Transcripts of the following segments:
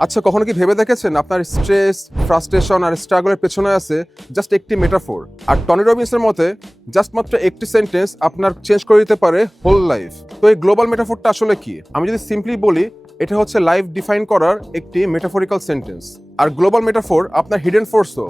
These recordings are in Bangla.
আচ্ছা কখনো কি ভেবে দেখেছেন আপনার স্ট্রেস ফ্রাস্ট্রেশন আর স্ট্রাগলের পেছনে আছে জাস্ট একটি মেটাফোর আর টনি রবিন্সের মতে জাস্ট মাত্র একটি সেন্টেন্স আপনার চেঞ্জ করে দিতে পারে হোল লাইফ তো এই গ্লোবাল মেটাফোরটা আসলে কি? আমি যদি সিম্পলি বলি, এটা হচ্ছে লাইফ ডিফাইন করার একটি মেটাফোরিক্যাল সেন্টেন্স আর গ্লোবাল মেটাফোর আপনার হিডেন ফোর্সও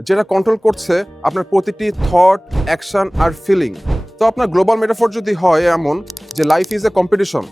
যেটা কন্ট্রোল করছে আপনার প্রতিটি থট অ্যাকশন আর ফিলিং তো আপনার গ্লোবাল মেটাফোর যদি হয় এমন যে লাইফ ইজ এ কম্পিটিশন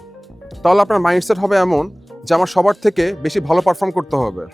তাহলে আপনার মাইন্ডসেট হবে এমন যে আমার সবার থেকে বেশি ভালো পারফর্ম করতে হবে।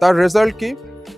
তার রেজাল্ট কি?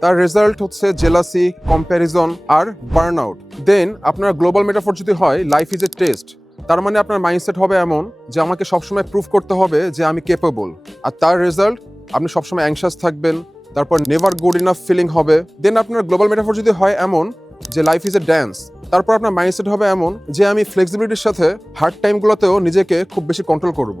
তার রেজাল্ট হচ্ছে জেলাসি কম্প্যারিজন আর বার্ন আউট দেন আপনার গ্লোবাল মেটাফোর যদি হয় লাইফ ইজ এ টেস্ট তার মানে আপনার মাইন্ডসেট হবে এমন যে আমাকে সবসময় প্রুভ করতে হবে যে আমি কেপেবল আর তার রেজাল্ট আপনি সবসময় অ্যাংশাস থাকবেন, তারপর নেভার গুড ইনাফ ফিলিং হবে। দেন আপনার গ্লোবাল মেটাফোর যদি হয় এমন যে লাইফ ইজ এ ড্যান্স তারপর আপনার মাইন্ডসেট হবে এমন যে আমি ফ্লেক্সিবিলিটির সাথে হার্ড টাইমগুলোতেও নিজেকে খুব বেশি কন্ট্রোল করব।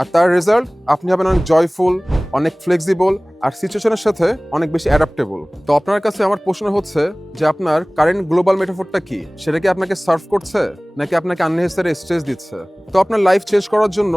আর তার রেজাল্ট আপনি হবেন অনেক জয়ফুল অনেক ফ্লেক্সিবল আর সিচুয়েশনের সাথে অনেক বেশি অ্যাডাপ্টেবল তো আপনার কাছে আমার প্রশ্ন হচ্ছে যে আপনার কারেন্ট গ্লোবাল মেটাফোরটা কি? সেটা কি আপনাকে সার্ভ করছে? নাকি আপনাকে আননেসেসারি স্ট্রেস দিচ্ছে? তো আপনার লাইফ চেঞ্জ করার জন্য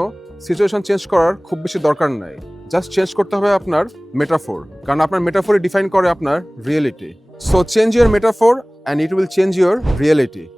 সিচুয়েশন চেঞ্জ করার খুব বেশি দরকার নাই। জাস্ট চেঞ্জ করতে হবে আপনার মেটাফোর কারণ আপনার মেটাফোরই ডিফাইন করে আপনার reality so change your metaphor and it will change your reality.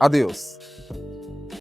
Adios.